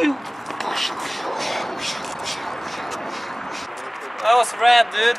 That was rad, dude.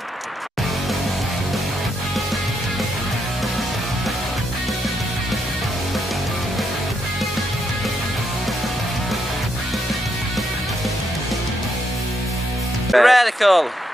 Radical.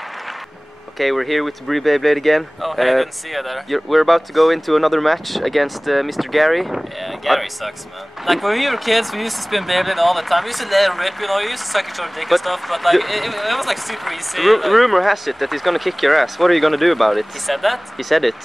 Okay, we're here with Bree Beyblade again. Oh, hey, I Uh, didn't see you there. you're, we're about to go into another match against uh, Mr. Gary. Yeah, Gary sucks, man. Like when we were kids, we used to spin Beyblade all the time. We used to let it rip, you know, we used to suck each other dick and stuff, but like, it, it, it was like super easy. Ru- like- rumor has it that he's gonna kick your ass. What are you gonna do about it? he said that? He said it,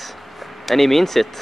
and he means it.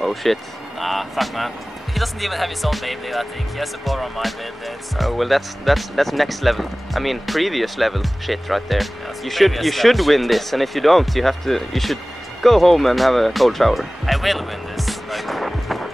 Oh shit. Nah, fuck man. He doesn't even have his own Beyblade, I think. He has to borrow my Beyblades. Oh well, that's that's that's next level. I mean, previous level shit right there. Yes, You should you should win yeah. this, and if you don't, you have to you should go home and have a cold shower. I will win this. Like,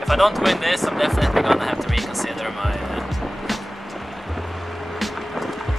if I don't win this, I'm definitely gonna have to reconsider my. Uh,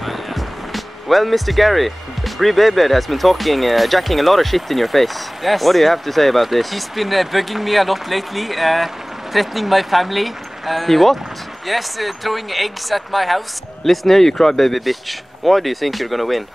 my uh, Well, Mr. Gary, Bree Beyblade has been talking, uh, jacking a lot of shit in your face. Yes. What do you have to say about this? He's been uh, bugging me a lot lately, uh, threatening my family. Uh, He what? Yes, uh, throwing eggs at my house. Listen here, you crybaby bitch. Why do you think you're gonna win?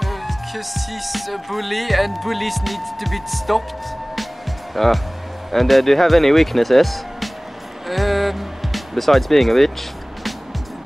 Because he's a bully and bullies need to be stopped. Ah. And uh, do you have any weaknesses Um, besides being a bitch?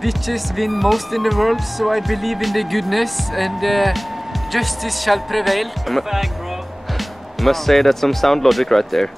bitches win most in the world, so I believe in the goodness and uh, justice shall prevail. I must say that's some sound logic right there.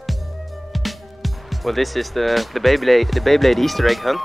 Well, this is the the Beyblade the Beyblade Easter egg hunt.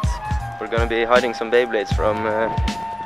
We're gonna be hiding some Beyblades from uh,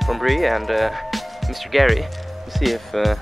from Bree and uh, Mr. Gary see if uh,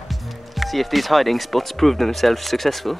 see if these hiding spots prove themselves successful.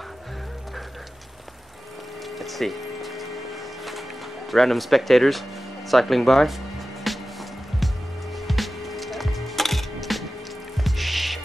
Let's see. Random spectators cycling by. Shh.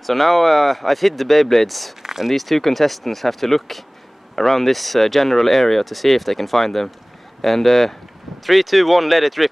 So now uh, I've hid the Beyblades, and these two contestants have to look around this uh, general area to see if they can find them. And uh, three, two, one, let it rip.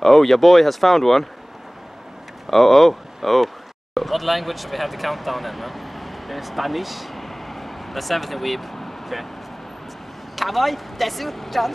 Oh, your boy has found one. Oh, oh, oh. What language should we have the countdown in, man? Uh, Spanish. Let's have it in Weeb. Cowboy, Desu, John.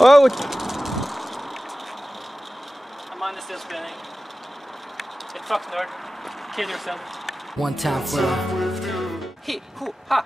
Oh, Mine is still spinning. It fuck nerd. Kill yourself. One time for the He, who, ha.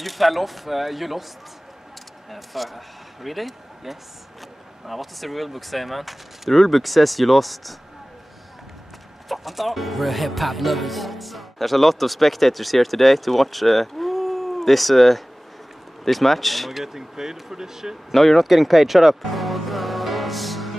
You fell off, uh, you lost. Yeah, fuck. Really? Yes. Uh, what does the rule book say, man? the rulebook says you lost. real hip hop lovers. There's a lot of spectators here today to watch uh, this uh, this match. Am I getting paid for this shit? No, you're not getting paid. Shut up.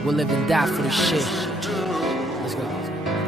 We'll live and die for this shit. Let's go.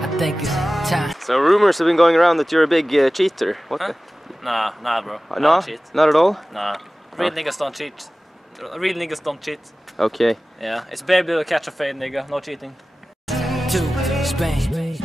I think it's time. So rumors have been going around that you're a big uh, cheater. What Huh? Nah, nah, bro. the? I No, don't cheat. not at all. Nah. Real Oh. niggas don't cheat. Real niggas don't cheat. Okay. Yeah, it's baby to catch a fade, nigga. No cheating. Two, Spain.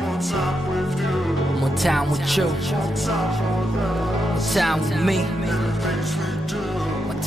More time with you. More time with me.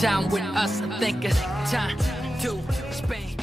Time with us. I think it's time to Spain.